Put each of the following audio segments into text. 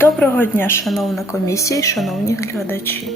Доброго дня, шановна комісія шановні глядачі.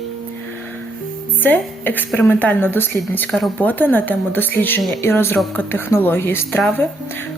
Це експериментально-дослідницька робота на тему дослідження і розробка технології страви,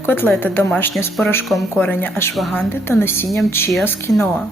котлета домашня з порошком кореня ашваганди та насінням чіа з кіноа,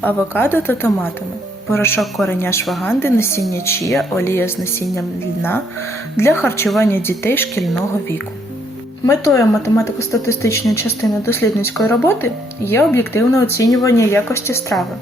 авокадо та томатами, порошок кореня ашваганди, насіння чіа, олія з насінням льна для харчування дітей шкільного віку. Метою математико-статистичної частини дослідницької роботи є об'єктивне оцінювання якості страви,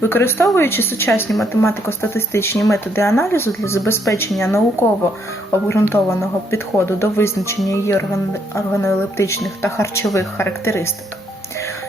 використовуючи сучасні математико-статистичні методи аналізу для забезпечення науково обґрунтованого підходу до визначення її орган- органолептичних та харчових характеристик.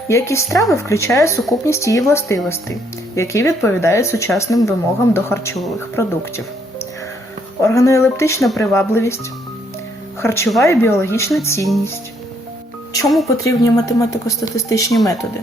Якість страви включає сукупність її властивостей, які відповідають сучасним вимогам до харчових продуктів. Органоелептична привабливість, харчова і біологічна цінність. Чому потрібні математико-статистичні методи?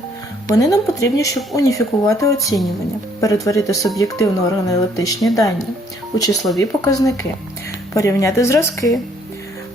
Вони нам потрібні, щоб уніфікувати оцінювання, перетворити суб'єктивно органоелептичні дані у числові показники, порівняти зразки,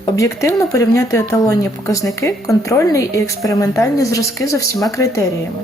об'єктивно порівняти еталонні показники, контрольні і експериментальні зразки за всіма критеріями,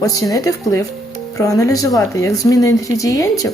оцінити вплив, проаналізувати як зміни інгредієнтів,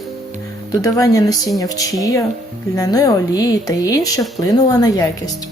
додавання насіння в чія, льняної олії та інше вплинуло на якість,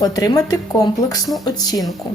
отримати комплексну оцінку,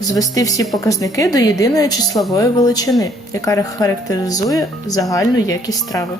звести всі показники до єдиної числової величини, яка характеризує загальну якість страви.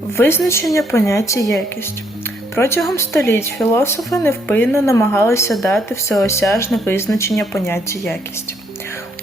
Визначення поняття якість. Протягом століть філософи невпинно намагалися дати всеосяжне визначення поняття якість.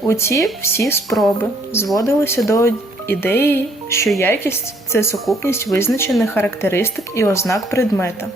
У ці всі спроби зводилися до ідеї, що якість це сукупність визначених характеристик і ознак предмета,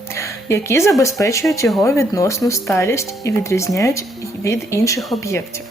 які забезпечують його відносну сталість і відрізняють від інших об'єктів.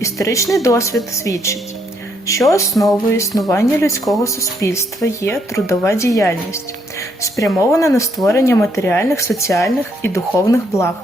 Історичний досвід свідчить, що основою існування людського суспільства є трудова діяльність, спрямована на створення матеріальних, соціальних і духовних благ,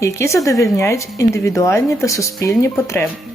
які задовільняють індивідуальні та суспільні потреби.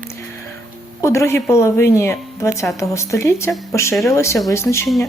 У другій половині ХХ століття поширилося визначення,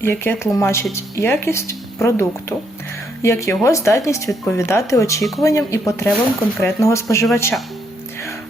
яке тлумачить якість продукту, як його здатність відповідати очікуванням і потребам конкретного споживача.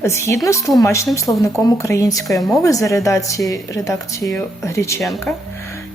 Згідно з тлумачним словником української мови за редакцією, редакцією Гріченка,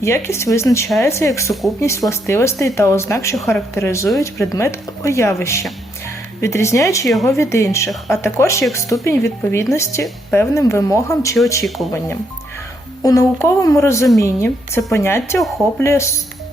якість визначається як сукупність властивостей та ознак, що характеризують предмет або явище, відрізняючи його від інших, а також як ступінь відповідності певним вимогам чи очікуванням. У науковому розумінні це поняття охоплює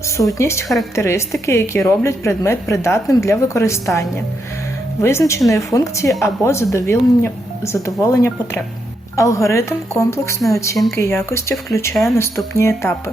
сутність характеристики, які роблять предмет придатним для використання, визначеної функції або задоволення, задоволення потреб. Алгоритм комплексної оцінки якості включає наступні етапи: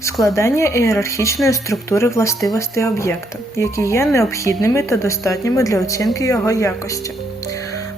складання ієрархічної структури властивостей об'єкта, які є необхідними та достатніми для оцінки його якості,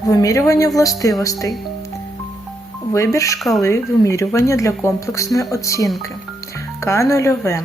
вимірювання властивостей, вибір шкали вимірювання для комплексної оцінки, К0В,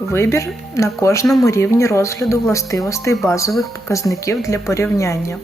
вибір на кожному рівні розгляду властивостей базових показників для порівняння.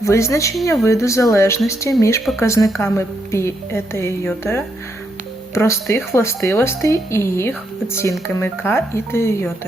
Визначення виду залежності між показниками π, ет і йот, простих властивостей і їх оцінками К і Т і йот.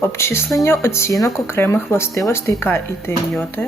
Обчислення оцінок окремих властивостей К і Т і йот.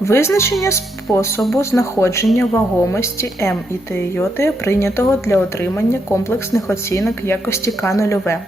Визначення способу знаходження вагомості М і Т прийнятого для отримання комплексних оцінок якості К0В.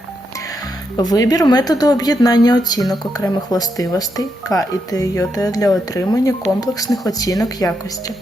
Вибір методу об'єднання оцінок окремих властивостей К і Т для отримання комплексних оцінок якості.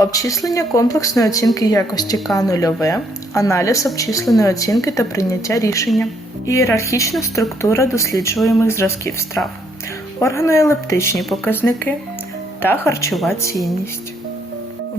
Обчислення комплексної оцінки якості К0В, аналіз обчисленої оцінки та прийняття рішення. Ієрархічна структура досліджуємих зразків страв, органоелептичні показники та харчова цінність.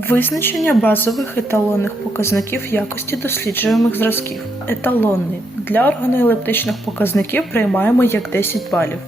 Визначення базових еталонних показників якості досліджуємих зразків. Еталонний для органоелептичних показників приймаємо як 10 балів.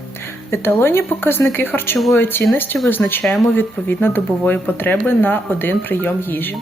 Еталонні показники харчової цінності визначаємо відповідно добової потреби на один прийом їжі.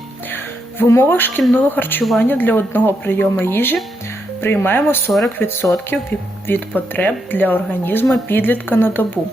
В умовах шкільного харчування для одного прийому їжі приймаємо 40% від- від потреб для організму підлітка на добу.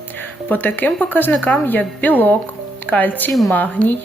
По таким показникам, як білок, кальцій, магній,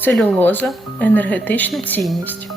целюлоза, енергетична цінність.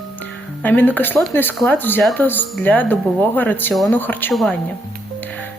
Амінокислотний склад взято для добового раціону харчування,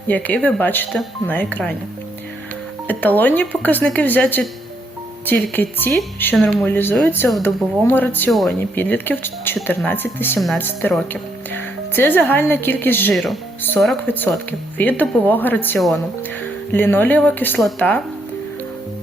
який ви бачите на екрані. Еталонні показники взяті тільки ті, що нормалізуються в добовому раціоні підлітків 14-17 років. Це загальна кількість жиру 40% від добового раціону, лінолієва кислота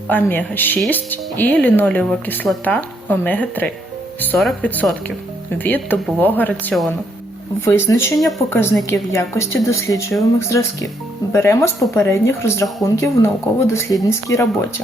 омега-6 і лінолієва кислота омега-3 40% від добового раціону. Визначення показників якості досліджуємих зразків. Беремо з попередніх розрахунків в науково-дослідницькій роботі.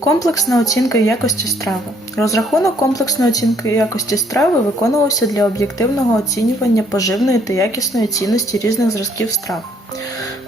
Комплексна оцінка якості страви. Розрахунок комплексної оцінки якості страви виконувався для об'єктивного оцінювання поживної та якісної цінності різних зразків страв.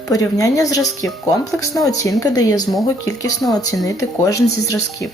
Порівняння зразків. Комплексна оцінка дає змогу кількісно оцінити кожен зі зразків,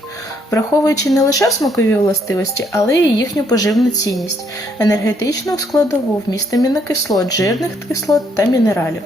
враховуючи не лише смакові властивості, але й їхню поживну цінність, енергетичну складову вміст амінокислот, жирних кислот та мінералів.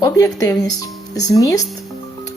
Об'єктивність зміст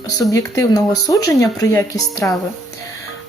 суб'єктивного судження про якість страви.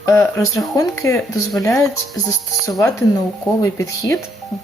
Е, Розрахунки дозволяють застосувати науковий підхід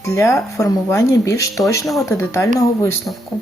для формування більш точного та детального висновку.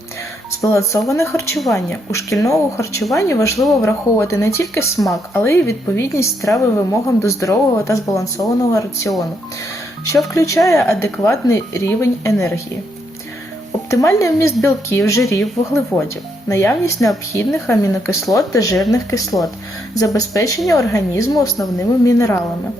Збалансоване харчування. У шкільному харчуванні важливо враховувати не тільки смак, але й відповідність страви вимогам до здорового та збалансованого раціону, що включає адекватний рівень енергії. Оптимальний вміст білків, жирів, вуглеводів, наявність необхідних амінокислот та жирних кислот, забезпечення організму основними мінералами.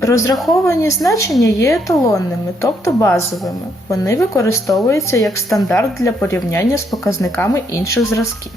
Розраховані значення є еталонними, тобто базовими. Вони використовуються як стандарт для порівняння з показниками інших зразків.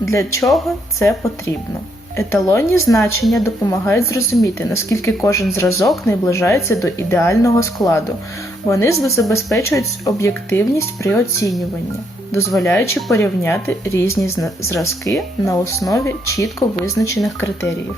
Для чого це потрібно? Еталонні значення допомагають зрозуміти, наскільки кожен зразок наближається до ідеального складу. Вони забезпечують об'єктивність при оцінюванні, дозволяючи порівняти різні зразки на основі чітко визначених критеріїв.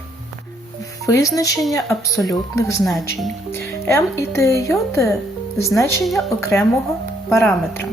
Визначення абсолютних значень. М і Т і Й – це значення окремого параметра.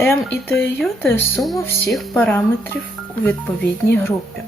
М і Т і Й – це сума всіх параметрів у відповідній групі.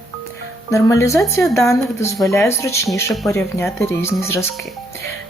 Нормалізація даних дозволяє зручніше порівняти різні зразки,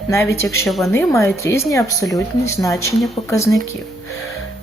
навіть якщо вони мають різні абсолютні значення показників.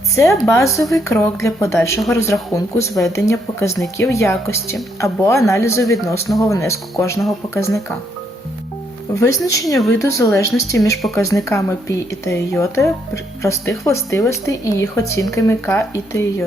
Це базовий крок для подальшого розрахунку зведення показників якості або аналізу відносного внеску кожного показника. Визначення виду залежності між показниками π і Т і простих властивостей і їх оцінками К і Т і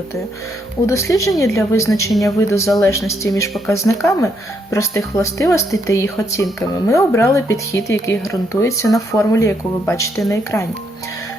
У дослідженні для визначення виду залежності між показниками простих властивостей та їх оцінками ми обрали підхід, який ґрунтується на формулі, яку ви бачите на екрані.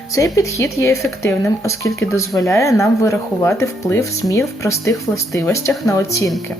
Цей підхід є ефективним, оскільки дозволяє нам вирахувати вплив змін в простих властивостях на оцінки,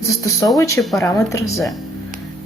застосовуючи параметр z,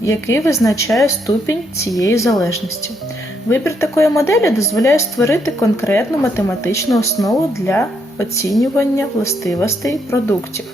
який визначає ступінь цієї залежності. Вибір такої моделі дозволяє створити конкретну математичну основу для оцінювання властивостей продуктів,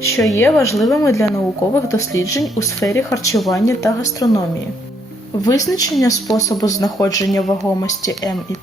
що є важливими для наукових досліджень у сфері харчування та гастрономії. Визначення способу знаходження вагомості М і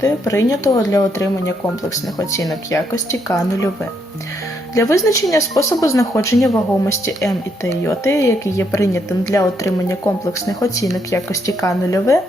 Т прийнятого для отримання комплексних оцінок якості К0В. Для визначення способу знаходження вагомості М і Т і Й, який є прийнятим для отримання комплексних оцінок якості К0В,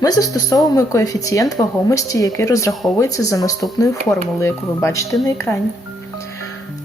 ми застосовуємо коефіцієнт вагомості, який розраховується за наступною формулою, яку ви бачите на екрані.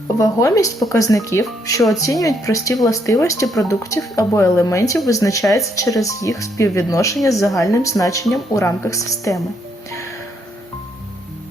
Вагомість показників, що оцінюють прості властивості продуктів або елементів, визначається через їх співвідношення з загальним значенням у рамках системи.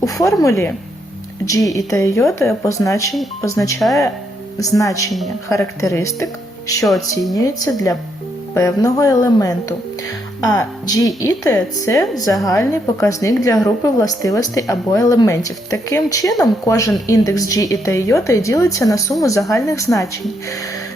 У формулі G і J позначає значення характеристик, що оцінюються для певного елементу. А G і T – це загальний показник для групи властивостей або елементів. Таким чином, кожен індекс G і J ділиться на суму загальних значень.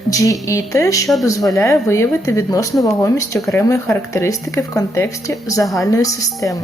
G і T, що дозволяє виявити відносну вагомість окремої характеристики в контексті загальної системи.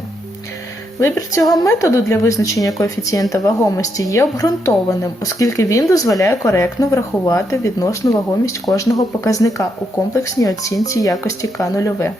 Вибір цього методу для визначення коефіцієнта вагомості є обґрунтованим, оскільки він дозволяє коректно врахувати відносну вагомість кожного показника у комплексній оцінці якості К0В.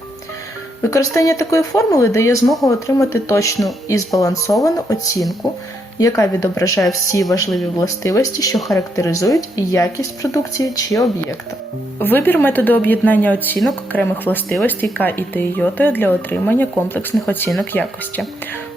Використання такої формули дає змогу отримати точну і збалансовану оцінку, яка відображає всі важливі властивості, що характеризують якість продукції чи об'єкта. Вибір методу об'єднання оцінок окремих властивостей К і Т і Й для отримання комплексних оцінок якості.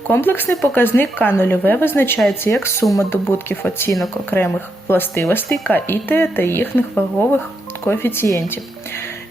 Комплексний показник К0 визначається як сума добутків оцінок окремих властивостей КІТ та їхніх вагових коефіцієнтів.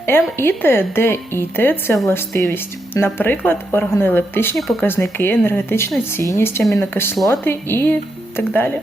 МІТ, ДІТ – це властивість, наприклад, органолептичні показники, енергетична цінність, амінокислоти і так далі.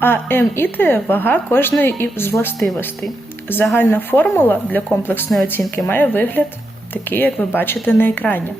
А МІТ – вага кожної з властивостей. Загальна формула для комплексної оцінки має вигляд такий, як ви бачите на екрані.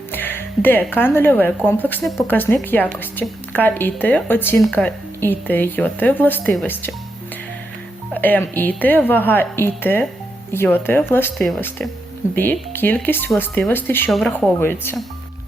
Де К0 комплексний показник якості, КІТ оцінка ІТ ЙОТ властивості. МІТ вага ІТ ЙОТ властивості. Б. Кількість властивостей, що враховуються.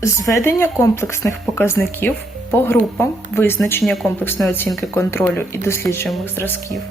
Зведення комплексних показників по групам. Визначення комплексної оцінки контролю і досліджуємих зразків.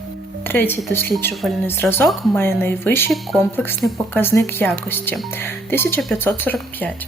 Третій досліджувальний зразок має найвищий комплексний показник якості 1545.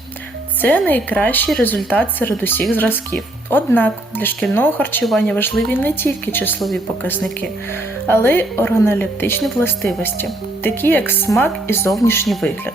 Це найкращий результат серед усіх зразків. Однак для шкільного харчування важливі не тільки числові показники, але й органолептичні властивості, такі як смак і зовнішній вигляд.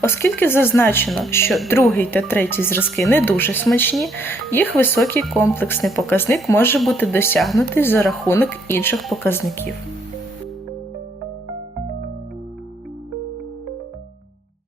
Оскільки зазначено, що другий та третій зразки не дуже смачні, їх високий комплексний показник може бути досягнутий за рахунок інших показників.